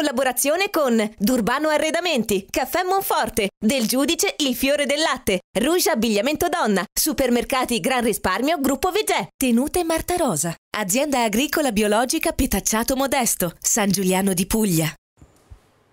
collaborazione con Durbano Arredamenti, Caffè Monforte, Del Giudice Il Fiore del Latte, Rouge Abbigliamento Donna, Supermercati Gran Risparmio, Gruppo Vegè, Tenute Marta Rosa, Azienda Agricola Biologica Petacciato Modesto, San Giuliano di Puglia.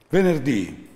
Venerdì.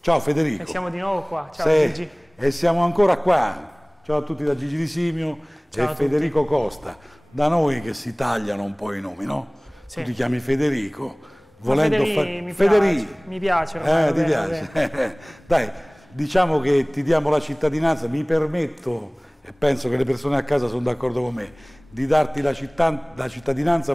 Ciao Federico. E siamo di nuovo qua. Ciao Sei- Gigi. E siamo ancora qua. Ciao a tutti da Gigi Di Simio Ciao e Federico Costa. Da noi che si tagliano un po' i nomi, no? Sì. Tu ti chiami Federico. Volendo Federi fa- mi piace, mi piace ormai, Eh, ti bene, piace. Dai, diciamo che ti diamo la cittadinanza, mi permetto, e penso che le persone a casa sono d'accordo con me, di darti la, città- la cittadinanza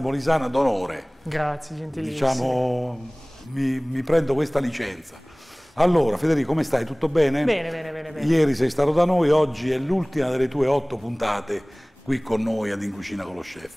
molisana d'onore. Grazie, gentilissimo. Diciamo, mi, mi prendo questa licenza. Allora, Federico, come stai? Tutto bene? Bene, bene, bene, bene. Ieri sei stato da noi, oggi è l'ultima delle tue otto puntate qui con noi ad In Cucina con lo Chef.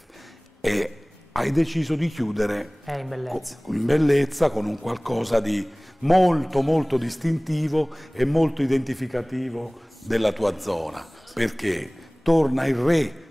E hai deciso di chiudere È in bellezza. co- in bellezza con un qualcosa di molto molto distintivo e molto identificativo della tua zona, perché torna il re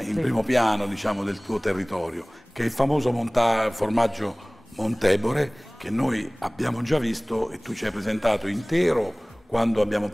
in primo piano diciamo, del tuo territorio, che è il famoso monta- formaggio Montebore che noi abbiamo già visto e tu ci hai presentato intero quando abbiamo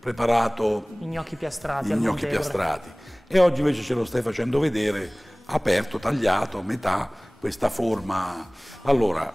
preparato I gnocchi piastrati i gnocchi piastrati. E oggi invece ce lo stai facendo vedere aperto, tagliato, metà, questa forma. Allora,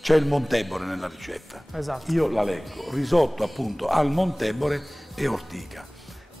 c'è il Montebore nella ricetta. Esatto. Io la leggo, risotto appunto al Montebore e ortica.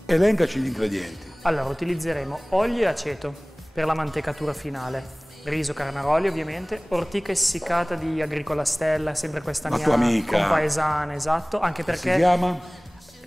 Elencaci gli ingredienti. Allora, utilizzeremo olio e aceto per la mantecatura finale, riso carnaroli ovviamente, ortica essiccata di Agricola Stella, sempre questa La mia tua amica. compaesana, esatto, anche Si perché chiama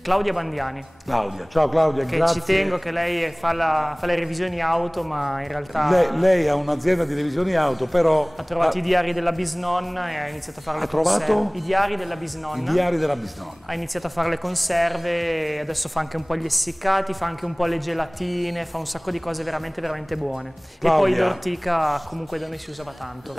Claudia Bandiani, Claudia. Ciao Claudia, che grazie. ci tengo che lei fa, la- fa le revisioni auto, ma in realtà Lei, lei ha un'azienda di revisioni auto, però ha trovato ha i diari della bisnonna e ha iniziato a fare Ha le trovato? conserve. I diari della i bisnonna. diari della bisnonna. Ha iniziato a fare le conserve e adesso fa anche un po' gli essiccati, fa anche un po' le gelatine, fa un sacco di cose veramente veramente buone. E poi Claudia. l'ortica comunque da noi si usa tanto.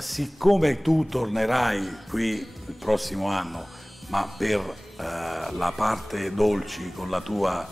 Siccome tu tornerai qui il prossimo anno, ma per eh, la parte dolci con la tua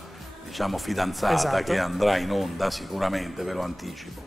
diciamo, fidanzata Esatto. che andrà in onda sicuramente, ve lo anticipo,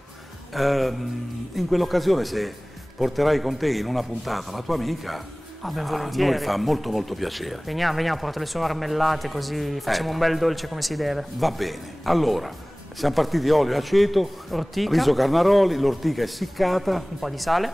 ehm, in quell'occasione se porterai con te in una puntata la tua amica, Ah, ben a volentieri. noi fa molto molto piacere. Veniamo, veniamo, porta le sue marmellate così facciamo Ecco. un bel dolce come si deve. Va bene, allora siamo partiti olio, aceto, Ortica. riso carnaroli, l'ortica essiccata, Un po' di sale,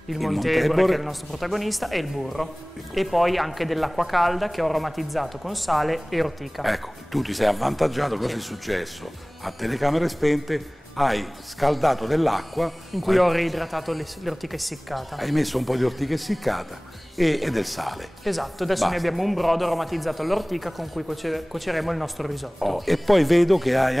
il, Il montebore, Montebore. che è il nostro protagonista e il burro. E poi anche dell'acqua calda che ho aromatizzato con sale e ortica. Ecco, tu ti sei avvantaggiato, cosa è successo? A telecamere spente hai scaldato dell'acqua, In cui ho reidratato l'ortica essiccata. hai messo un po' di ortica essiccata e, e del sale. Esatto, adesso Basta. ne abbiamo un brodo aromatizzato all'ortica con cui cuoce- cuoceremo il nostro risotto. Oh, e poi vedo che hai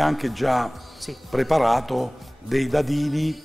anche già Sì, preparato dei dadini,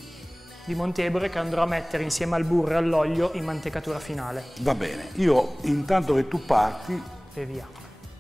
di Montebore che andrò a mettere insieme al burro e all'olio in mantecatura finale. va bene. Io intanto che tu parti E via.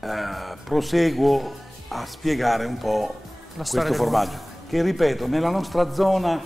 eh, proseguo a spiegare un po' questo formaggio, che ripeto, nella nostra zona,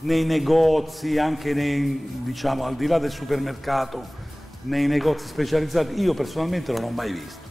nei negozi, anche nei, diciamo, al di là del supermercato, nei negozi specializzati, io personalmente non ho mai visto.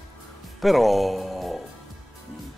Però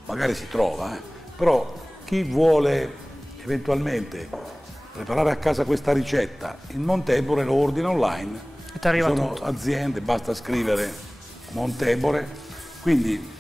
magari si trova, eh. però chi vuole eventualmente preparare a casa questa ricetta, il Montebore lo ordina online. E ti arriva sono tutto. aziende, basta scrivere Montebore, quindi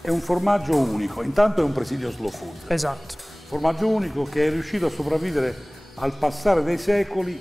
è un formaggio unico, intanto è un presidio slow food, Esatto. formaggio unico che è riuscito a sopravvivere al passare dei secoli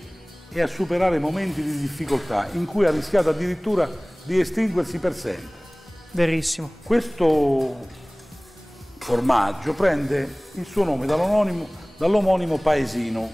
e a superare momenti di difficoltà in cui ha rischiato addirittura di estinguersi per sempre. Verissimo. Questo formaggio prende il suo nome dall'omonimo, dall'omonimo paesino,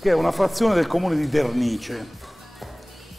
che è una frazione del comune di Dernice,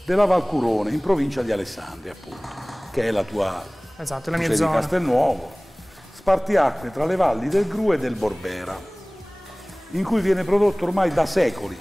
della Valcurone, in provincia di Alessandria, appunto, che è la tua Esatto, la mia sei di zona. Castelnuovo, spartiacque tra le valli del Gru e del Borbera, in cui viene prodotto ormai da secoli.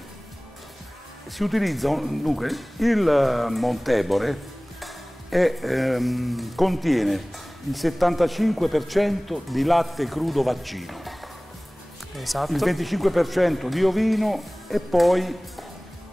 Si utilizza, un- dunque, il eh, Montebore è, ehm, contiene il 75% di latte crudo vaccino, Esatto. il 25% di ovino e poi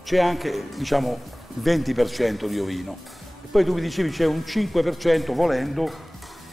c'è anche diciamo il 20% di ovino e poi tu mi dicevi c'è un 5% volendo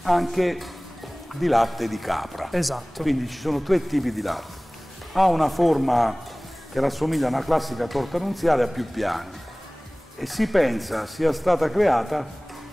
anche di latte di capra Esatto. quindi ci sono tre tipi di latte ha una forma che rassomiglia a una classica torta nunziale a più piani e si pensa sia stata creata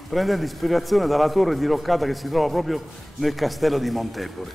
prendendo ispirazione dalla torre diroccata che si trova proprio nel castello di Montebore.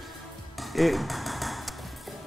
E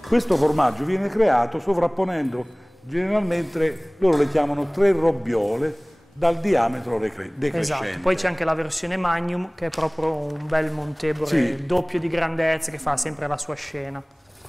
questo formaggio viene creato sovrapponendo generalmente, loro le chiamano tre robbiole, dal diametro decrescente. Esatto, poi c'è anche la versione Magnum che è proprio un bel Montebore sì. doppio di grandezza che fa sempre la sua scena.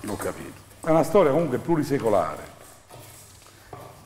Ho capito. È una storia comunque plurisecolare.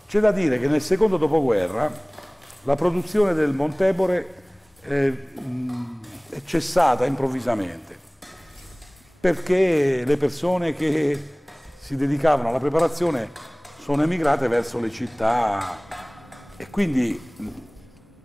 C'è da dire che nel secondo dopoguerra la produzione del Montebore è, è cessata improvvisamente perché le persone che si dedicavano alla preparazione sono emigrate verso le città e quindi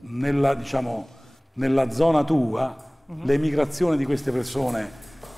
nella, diciamo, nella zona tua uh -huh. l'emigrazione di queste persone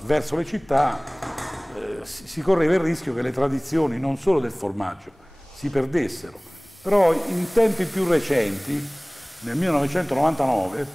verso le città eh, si, si correva il rischio che le tradizioni non solo del formaggio si perdessero. Però in tempi più recenti, nel 1999,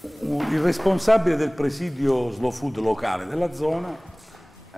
il responsabile del presidio slow food locale della zona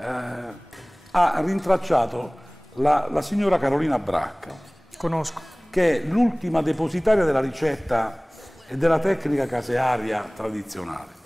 eh, ha rintracciato la, la signora Carolina Bracca, Conosco. Che è l'ultima depositaria della ricetta e della tecnica casearia tradizionale.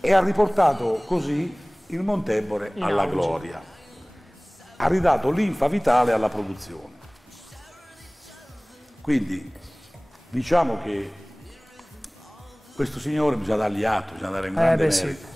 E ha riportato così il Montebore In alla auge. gloria. Ha ridato linfa vitale alla produzione. Quindi diciamo che questo signore bisogna dargli atto, bisogna dare un grande eh beh, merito. Sì.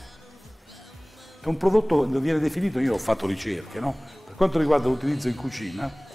È un prodotto che viene definito, io ho fatto ricerche, no? per quanto riguarda l'utilizzo in cucina,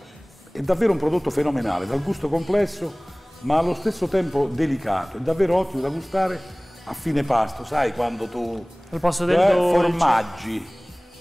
è davvero un prodotto fenomenale, dal gusto complesso ma allo stesso tempo delicato, è davvero ottimo da gustare a fine pasto, sai quando tu al posto del eh, formaggi,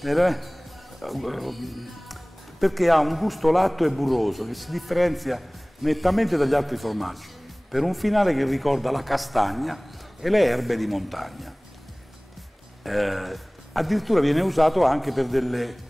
eh, perché ha un gusto latto e burroso che si differenzia nettamente dagli altri formaggi, per un finale che ricorda la castagna e le erbe di montagna. Eh, addirittura viene usato anche per delle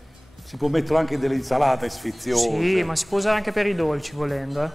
si può mettere anche delle insalate sfiziose. Sì, ma si può usare anche per i dolci volendo. Eh.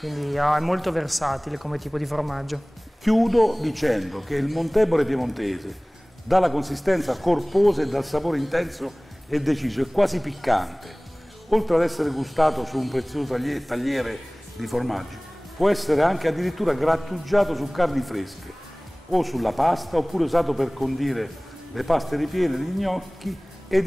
Quindi ah, è molto versatile come tipo di formaggio. Chiudo dicendo che il Montebore piemontese dà la consistenza corposa e dal sapore intenso e deciso, è quasi piccante. Oltre ad essere gustato su un prezioso tagliere di formaggi, può essere anche addirittura grattugiato su carni fresche o sulla pasta oppure usato per condire le paste ripiene di gnocchi ed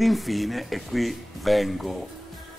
infine, e qui vengo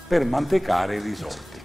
per mantecare i risotti.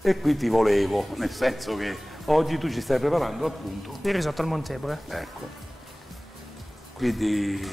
E qui ti volevo, nel senso che oggi tu ci stai preparando appunto... Il risotto al Montevore. Ecco. Quindi,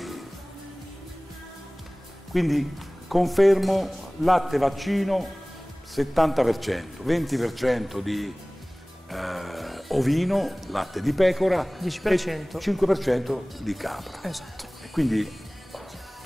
quindi confermo latte vaccino 70%, 20% di eh, ovino, latte di pecora 10%. e 5% di capra. Esatto. E quindi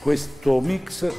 questo mix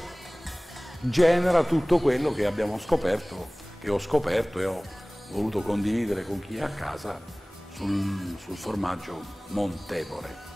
genera tutto quello che abbiamo scoperto, che ho scoperto e ho voluto condividere con chi è a casa sul, sul formaggio Montevore.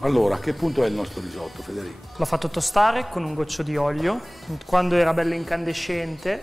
Allora, a che punto è il nostro risotto, Federico? L'ho fatto tostare con un goccio di olio. Quando era bello incandescente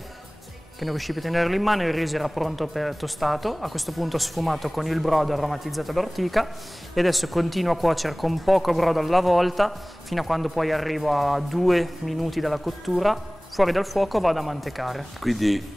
che non riuscivi a tenerlo in mano, il riso era pronto per tostato, a questo punto ho sfumato con il brodo aromatizzato all'ortica e adesso continuo a cuocere con poco brodo alla volta fino a quando poi arrivo a due minuti dalla cottura, fuori dal fuoco vado a mantecare. Quindi...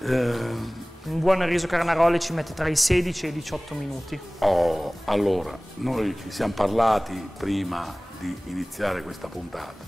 Eh... Un buon riso carnaroli ci mette tra i 16 e i 18 minuti. Oh, allora, noi ci siamo parlati prima di iniziare questa puntata,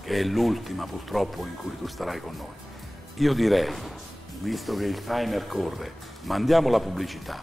che è l'ultima purtroppo in cui tu starai con noi io direi, visto che il timer corre, mandiamo la pubblicità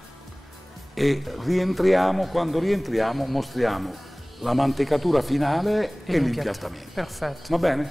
e rientriamo, quando rientriamo mostriamo la mantecatura finale e, e l'impiattamento. Perfetto. Va bene?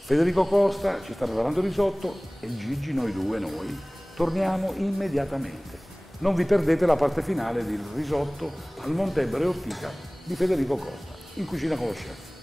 Federico Costa ci sta preparando il risotto e Gigi, noi due, noi, torniamo immediatamente. Non vi perdete la parte finale del risotto al Montebro e Ortica di Federico Costa, in cucina con lo chef.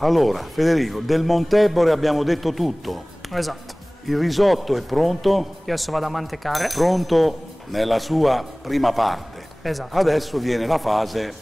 Allora, Federico, del Montebore abbiamo detto tutto. Esatto. Il risotto è pronto. Io adesso vado a mantecare. Pronto nella sua prima parte. Esatto. Adesso viene la fase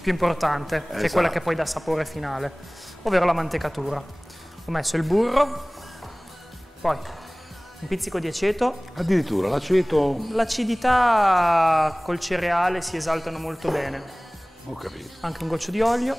più importante, che è Esatto. quella che poi dà sapore finale, ovvero la mantecatura. Ho messo il burro, poi un pizzico di aceto, Addirittura l'aceto, l'acidità col cereale si esaltano molto bene, ho capito. anche un goccio di olio,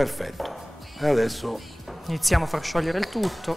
Perfetto. E adesso iniziamo a far sciogliere il tutto.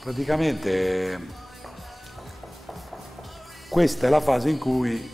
praticamente questa è la fase in cui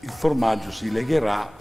il formaggio si legherà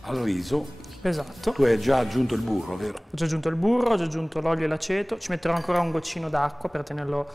al riso. Esatto. Tu hai già aggiunto il burro, vero? Ho già aggiunto il burro, ho già aggiunto l'olio e l'aceto, ci metterò ancora un goccino d'acqua per tenerlo,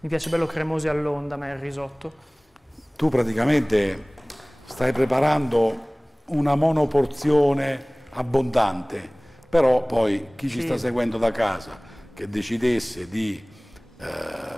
mi piace bello cremoso e all'onda, ma è il risotto. Tu praticamente stai preparando una monoporzione abbondante, però poi chi ci Sì. sta seguendo da casa che decidesse di eh,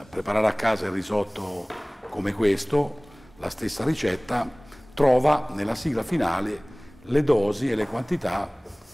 preparare a casa il risotto come questo, la stessa ricetta, trova nella sigla finale le dosi e le quantità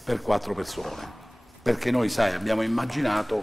per quattro persone. Perché noi, sai, abbiamo immaginato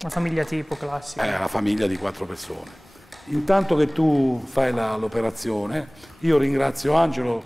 Una famiglia tipo classica. è la famiglia di quattro persone. Intanto che tu fai l'operazione, io ringrazio Angelo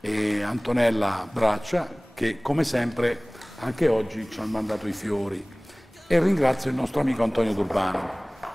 e Antonella Braccia che come sempre anche oggi ci hanno mandato i fiori e ringrazio il nostro amico Antonio Durbano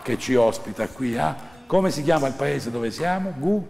che ci ospita qui a come si chiama il paese dove siamo? Gu?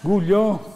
Guglio?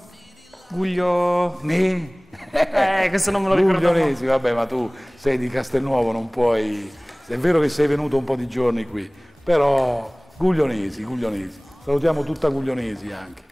Guglio... Ne? Eh, questo non me lo ricordo. Guglionesi, vabbè, ma tu sei di Castelnuovo, non puoi. È vero che sei venuto un po' di giorni qui, però Guglionesi, Guglionesi. Salutiamo tutta Guglionesi anche.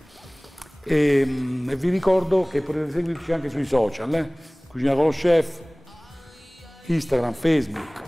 E, mm, e vi ricordo che potete seguirci anche sui social, eh? Cucina con lo Chef, Instagram, Facebook.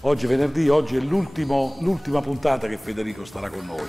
Oggi è venerdì, oggi è l'ultima puntata che Federico starà con noi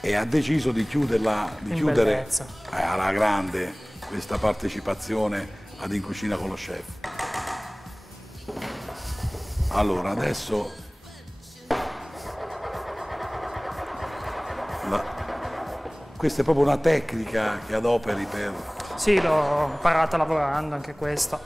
e ha deciso di, chiuderla, di chiudere eh, alla grande questa partecipazione ad In Cucina con lo Chef. Allora, adesso questa è proprio una tecnica che adoperi per, Sì, l'ho imparata lavorando anche questa.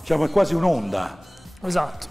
diciamo, è quasi un'onda. Esatto.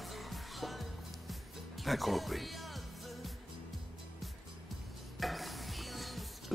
Eccolo qui.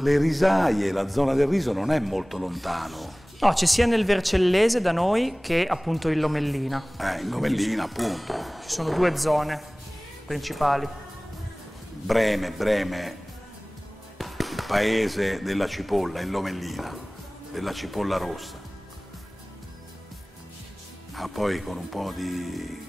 Le risaie, la zona del riso non è molto lontano. No, c'è sia nel Vercellese da noi che appunto in Lomellina. Eh, in Novellina, appunto. Ci sono due zone principali. Breme, Breme, paese della cipolla, in Lomellina, della cipolla rossa. Ma poi con un po' di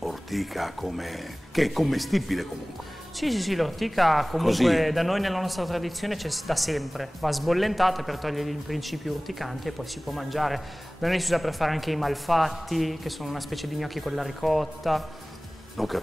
ortica come... che è commestibile comunque. Sì, sì, sì, l'ortica comunque Così. da noi nella nostra tradizione c'è da sempre. Va sbollentata per togliere i principi urticanti e poi si può mangiare. Da noi si usa per fare anche i malfatti, che sono una specie di gnocchi con la ricotta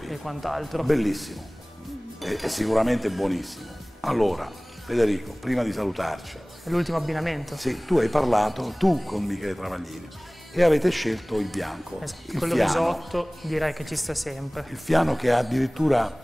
e quant'altro. Bellissimo, è, è sicuramente buonissimo. Allora, Federico, prima di salutarci, l'ultimo abbinamento. sì, tu hai parlato, tu con Michele Travaglini, e avete scelto il bianco, Esatto. il Quello risotto direi che ci sta sempre. Il fiano che ha addirittura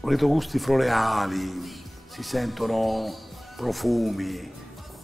retrogusti floreali, si sentono profumi.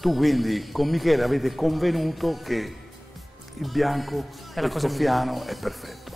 Tu quindi con Michele avete convenuto che il bianco, È questo fiano è perfetto.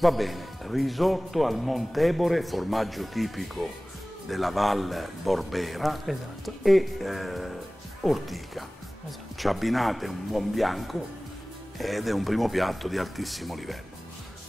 Va bene, risotto al Montebore, formaggio tipico della Val Borbera Esatto. e eh, ortica. esatto. Ci abbinate un buon bianco ed è un primo piatto di altissimo livello.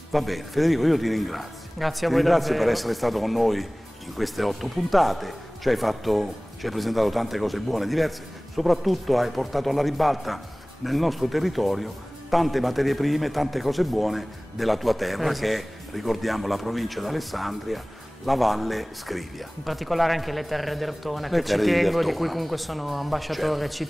Va bene, Federico, io ti ringrazio. Grazie a Ti voi ringrazio davvero. per essere stato con noi in queste otto puntate, ci hai, fatto, ci hai presentato tante cose buone, diverse, soprattutto hai portato alla ribalta nel nostro territorio tante materie prime, tante cose buone della tua terra Esatto. che è, ricordiamo, la provincia d'Alessandria, la Valle Scrivia. In particolare anche le terre d'Ertona, Le che ci terre di tengo, di Dertona. cui comunque sono ambasciatore, ci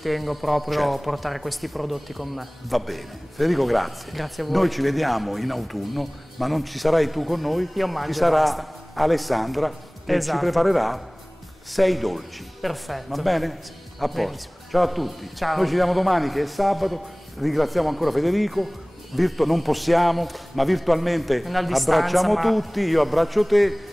tengo proprio Certo. a portare questi prodotti con me. Va bene. Federico, grazie. Grazie a voi. Noi ci vediamo in autunno, ma non ci sarai tu con noi. Io mangio Ci sarà basta. Alessandra che Esatto. ci preparerà sei dolci. Perfetto. Va bene? A posto. Benissimo. Ciao a tutti. Ciao. Noi ci vediamo domani che è sabato. Ringraziamo ancora Federico. Virtu- non possiamo, ma virtualmente abbracciamo ma- tutti. Io abbraccio te.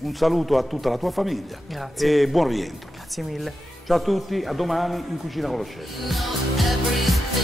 Un saluto a tutta la tua famiglia. Grazie. E buon rientro. Grazie mille. Ciao a tutti, a domani in Cucina con lo Chef.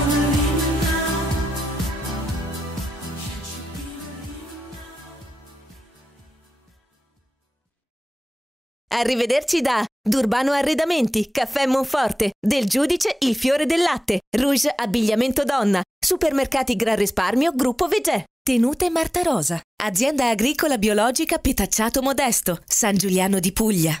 Arrivederci da Durbano Arredamenti, Caffè Monforte, Del Giudice Il Fiore del Latte, Rouge Abbigliamento Donna, Supermercati Gran Risparmio, Gruppo Vegè, Tenute Marta Rosa, Azienda Agricola Biologica Petacciato Modesto, San Giuliano di Puglia.